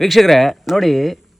ವೀಕ್ಷಕರೇ, ನೋಡಿ,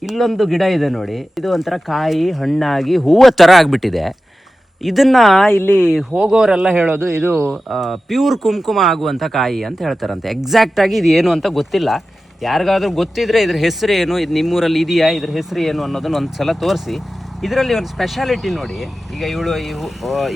ಇಲ್ಲೊಂದು ಗಿಡ ಇದೆ ನೋಡಿ. ಇದು ಒಂಥರ ಕಾಯಿ, ಹಣ್ಣಾಗಿ ಹೂವ ಥರ ಆಗಿಬಿಟ್ಟಿದೆ. ಇದನ್ನು ಇಲ್ಲಿ ಹೋಗೋರೆಲ್ಲ ಹೇಳೋದು ಇದು ಪ್ಯೂರ್ ಕುಂಕುಮ ಆಗುವಂಥ ಕಾಯಿ ಅಂತ ಹೇಳ್ತಾರಂತೆ. ಎಕ್ಸಾಕ್ಟಾಗಿ ಇದು ಏನು ಅಂತ ಗೊತ್ತಿಲ್ಲ. ಯಾರಿಗಾದ್ರೂ ಗೊತ್ತಿದ್ರೆ ಇದ್ರ ಹೆಸರು ಏನು, ಇದು ನಿಮ್ಮೂರಲ್ಲಿ ಇದೆಯಾ, ಇದ್ರ ಹೆಸರು ಏನು ಅನ್ನೋದನ್ನ ಒಂದು ಸಲ ತೋರಿಸಿ. ಇದರಲ್ಲಿ ಒಂದು ಸ್ಪೆಷಾಲಿಟಿ ನೋಡಿ. ಈಗ ಇವಳು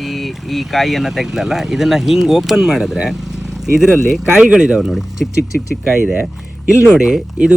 ಈ ಈ ಕಾಯಿಯನ್ನು ತೆಗ್ದಲ್ಲ ಇದನ್ನು ಹಿಂಗೆ ಓಪನ್ ಮಾಡಿದ್ರೆ ಇದರಲ್ಲಿ ಕಾಯಿಗಳಿದಾವೆ ನೋಡಿ. ಚಿಕ್ಕ ಚಿಕ್ಕ ಚಿಕ್ಕ ಚಿಕ್ಕ ಕಾಯಿ ಇದೆ. ಇಲ್ಲಿ ನೋಡಿ, ಇದು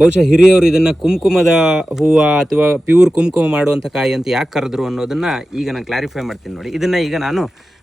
ಬಹುಶಃ ಹಿರಿಯವರು ಇದನ್ನ ಕುಂಕುಮದ ಹೂವ ಅಥವಾ ಪ್ಯೂರ್ ಕುಂಕುಮ ಮಾಡುವಂಥ ಕಾಯಿ ಅಂತ ಯಾಕೆ ಕರೆದ್ರು ಅನ್ನೋದನ್ನ ಈಗ ನಾನು ಕ್ಲಾರಿಫೈ ಮಾಡ್ತೀನಿ ನೋಡಿ. ಇದನ್ನ ಈಗ ನಾನು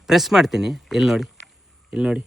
ಪ್ರೆಸ್ ಮಾಡ್ತೀನಿ. ಇಲ್ಲಿ ನೋಡಿ ಇಲ್ಲಿ ನೋಡಿ.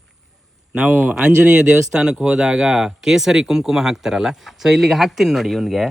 ನಾವು ಆಂಜನೇಯ ದೇವಸ್ಥಾನಕ್ಕೆ ಹೋದಾಗ ಕೇಸರಿ ಕುಂಕುಮ ಹಾಕ್ತಾರಲ್ಲ ಸೊ ಇಲ್ಲಿಗೆ ಹಾಕ್ತೀನಿ ನೋಡಿ ಇವನಿಗೆ.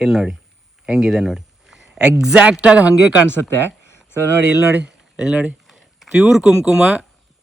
ಇಲ್ಲಿ ನೋಡಿ, ಹೆಂಗಿದೆ ನೋಡಿ. ಎಕ್ಸಾಕ್ಟಾಗಿ ಹಾಗೆ ಕಾಣಿಸುತ್ತೆ. ಸೊ ನೋಡಿ, ಇಲ್ಲಿ ನೋಡಿ ಇಲ್ಲಿ ನೋಡಿ. ಪ್ಯೂರ್ ಕುಂಕುಮ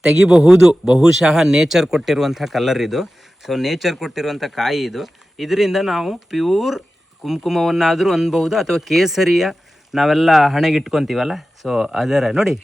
ತೆಗಿಬಹುದು. ಬಹುಶಃ ನೇಚರ್ ಕೊಟ್ಟಿರುವಂಥ ಕಲರ್ ಇದು. ಸೊ ನೇಚರ್ ಕೊಟ್ಟಿರುವಂಥ ಕಾಯಿ ಇದು. ಇದರಿಂದ ನಾವು ಪ್ಯೂರ್ ಕುಂಕುಮವನ್ನಾದರೂ ಅನ್ಬಹುದು ಅಥವಾ ಕೇಸರಿಯ ನಾವೆಲ್ಲ ಹಣೆಗಿಟ್ಕೊತೀವಲ್ಲ? ಸೊ ಅದರ ನೋಡಿ,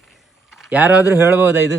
ಯಾರಾದರೂ ಹೇಳ್ಬೋದಾ ಇದು?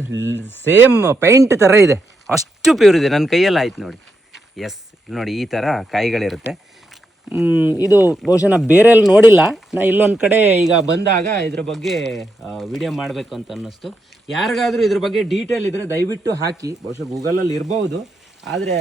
ಸೇಮ್ ಪೈಂಟ್ ಥರ ಇದೆ. ಅಷ್ಟು ಪ್ಯೂರ್ ಇದೆ. ನನ್ನ ಕೈಯಲ್ಲಿ ಆಯ್ತು ನೋಡಿ. ಎಸ್ ನೋಡಿ ಈ ಥರ ಕಾಯಿಗಳಿರುತ್ತೆ. ಇದು ಬಹುಶಃ ನಾ ಬೇರೆ ಎಲ್ಲಿ ನೋಡಿಲ್ಲ. ನಾ ಇಲ್ಲೊಂದು ಕಡೆ ಈಗ ಬಂದಾಗ ಇದ್ರ ಬಗ್ಗೆ ವಿಡಿಯೋ ಮಾಡಬೇಕು ಅಂತ ಅನ್ನಿಸ್ತು. ಯಾರಿಗಾದರೂ ಇದ್ರ ಬಗ್ಗೆ ಡೀಟೇಲ್ ಇದ್ರೆ ದಯವಿಟ್ಟು ಹಾಕಿ. ಬಹುಶಃ ಗೂಗಲಲ್ಲಿ ಇರ್ಬೋದು. ಆದರೆ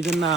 ಇದನ್ನು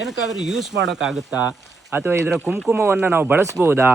ಏನಕ್ಕಾದರೂ ಯೂಸ್ ಮಾಡೋಕ್ಕಾಗುತ್ತಾ? ಅಥವಾ ಇದರ ಕುಂಕುಮವನ್ನು ನಾವು ಬಳಸ್ಬೋದಾ?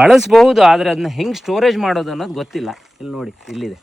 ಬಳಸ್ಬಹುದು, ಆದರೆ ಅದನ್ನ ಹೆಂಗೆ ಸ್ಟೋರೇಜ್ ಮಾಡೋದು ಅನ್ನೋದು ಗೊತ್ತಿಲ್ಲ. ಇಲ್ಲಿ ನೋಡಿ, ಇಲ್ಲಿದೆ.